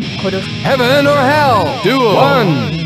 殺 Heaven or hell? Duel. One.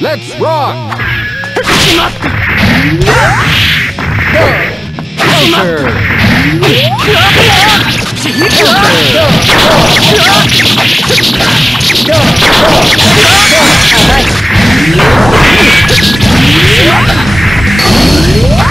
Let's rock. Counter. Wow.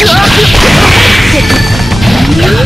よくっ。て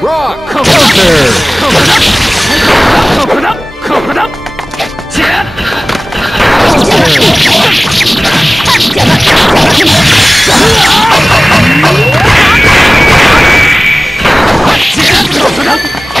One. Let's rock. Counter.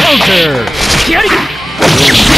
Counter. Counter.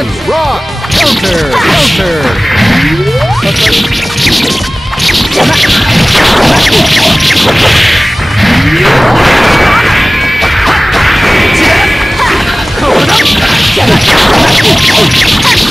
Let's rock. Counter. Counter.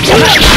Wow.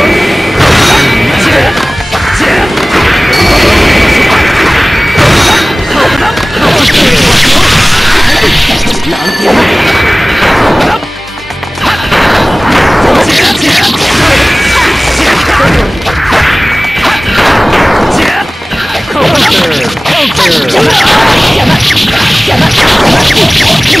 you.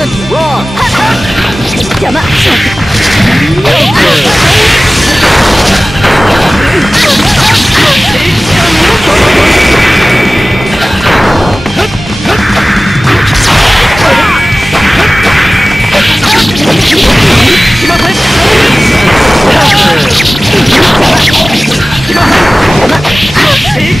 行しま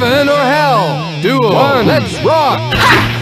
Heaven or hell. Duel. One. Let's rock.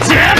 Duel.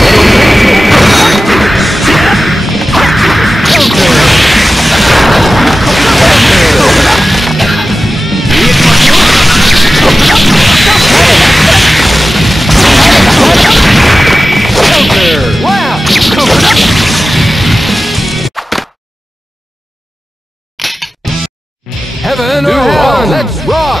Heaven or hell! Let's rock!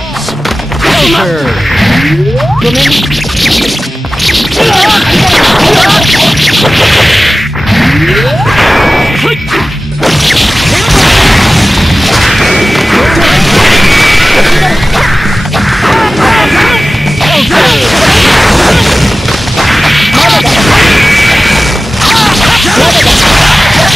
Counter!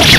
Wow!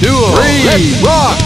Duel! Let's rock!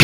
痛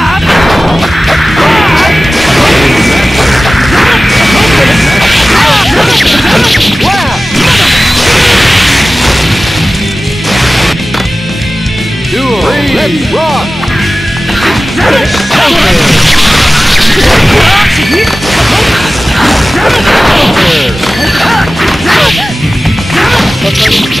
Counter!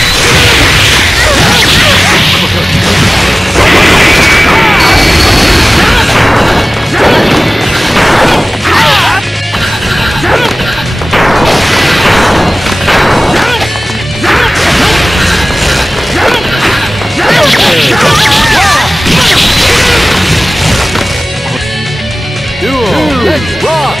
Duel.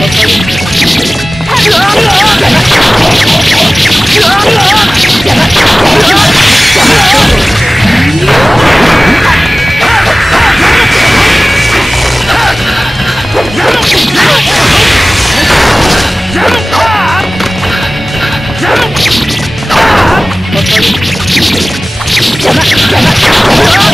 Let's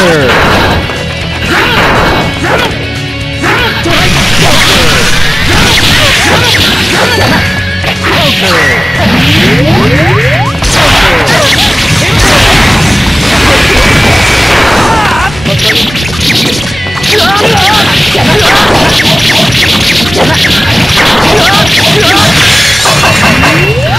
Counter.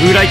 フライ